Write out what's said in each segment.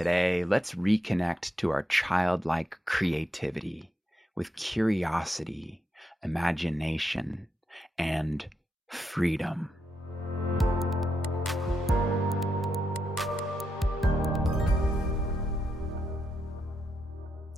Today, let's reconnect to our childlike creativity with curiosity, imagination, and freedom.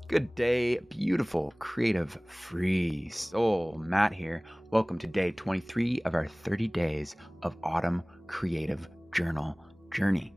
Good day, beautiful, creative, free soul. Matt here. Welcome to day 23 of our 30 days of autumn creative journal journey.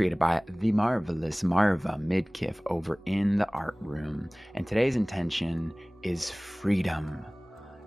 Created by the marvelous Marva Midkiff over in the art room. And today's intention is freedom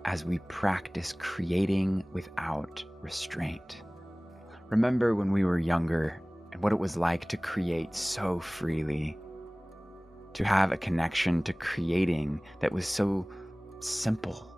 as we practice creating without restraint. Remember when we were younger and what it was like to create so freely to have a connection to creating that was so simple.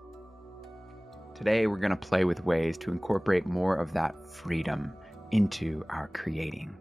Today, we're going to play with ways to incorporate more of that freedom into our creating.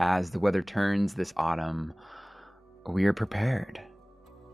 As the weather turns this autumn, we are prepared.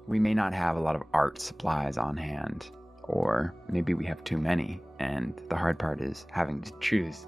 We may not have a lot of art supplies on hand, or maybe we have too many, and the hard part is having to choose.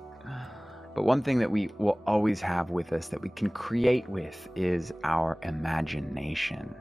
But one thing that we will always have with us that we can create with is our imagination.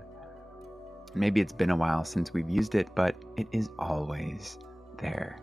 Maybe it's been a while since we've used it, but it is always there.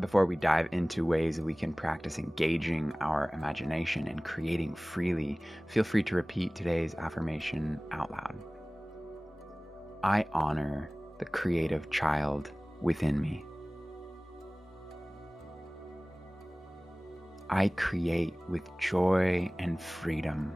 Before we dive into ways we can practice engaging our imagination and creating freely, feel free to repeat today's affirmation out loud. I honor the creative child within me. I create with joy and freedom,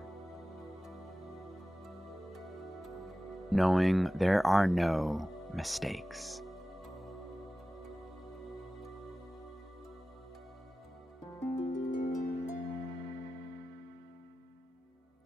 knowing there are no mistakes.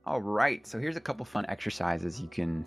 All right, so here's a couple fun exercises you can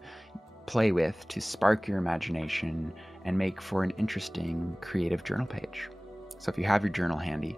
play with to spark your imagination and make for an interesting creative journal page. So if you have your journal handy,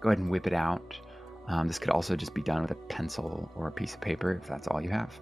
go ahead and whip it out. Um, this could also just be done with a pencil or a piece of paper if that's all you have.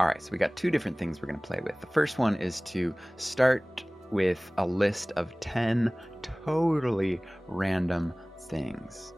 All right, so we got two different things we're going to play with. The first one is to start with a list of 10 totally random things.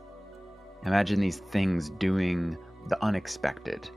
Imagine these things doing the unexpected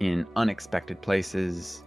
in unexpected places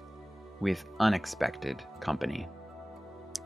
with unexpected company.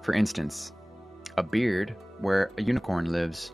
For instance, a beard where a unicorn lives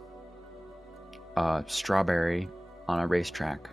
a strawberry on a racetrack,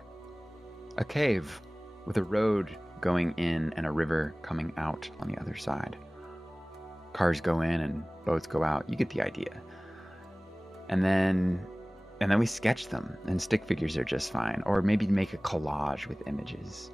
a cave with a road going in and a river coming out on the other side. Cars go in and boats go out. You get the idea. And then and then we sketch them and stick figures are just fine or maybe make a collage with images.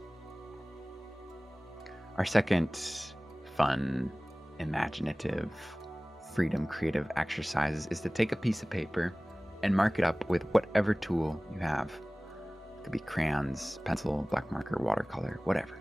Our second fun, imaginative, freedom creative exercise is to take a piece of paper and mark it up with whatever tool you have. It could be crayons, pencil, black marker, watercolor, whatever.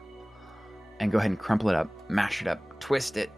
And go ahead and crumple it up, mash it up, twist it,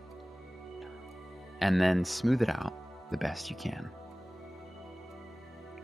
and then smooth it out the best you can.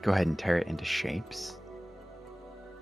Go ahead and tear it into shapes,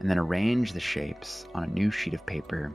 and then arrange the shapes on a new sheet of paper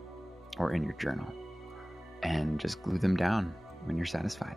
or in your journal, and just glue them down when you're satisfied.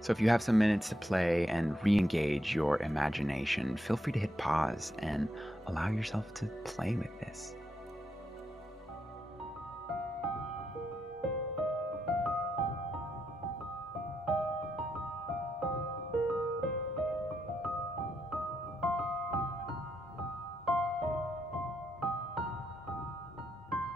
So if you have some minutes to play and re engage your imagination, feel free to hit pause and allow yourself to play with this.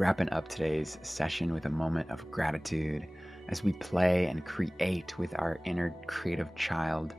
Wrapping up today's session with a moment of gratitude as we play and create with our inner creative child.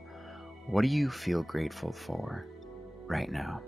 What do you feel grateful for right now?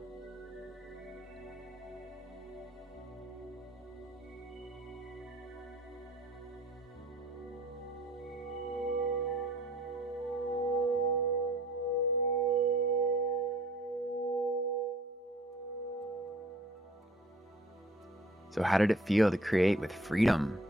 So, how did it feel to create with freedom?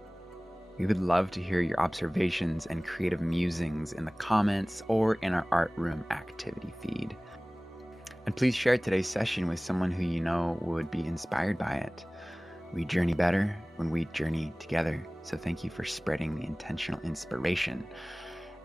We would love to hear your observations and creative musings in the comments or in our art room activity feed. And please share today's session with someone who you know would be inspired by it. We journey better when we journey together. So, thank you for spreading the intentional inspiration.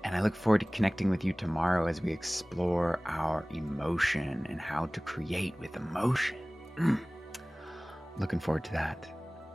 And I look forward to connecting with you tomorrow as we explore our emotion and how to create with emotion. Looking forward to that.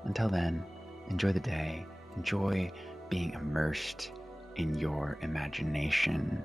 Until then, enjoy the day. Enjoy being immersed in your imagination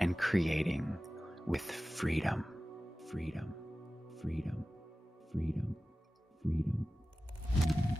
and creating with freedom. Freedom, freedom, freedom, freedom. freedom.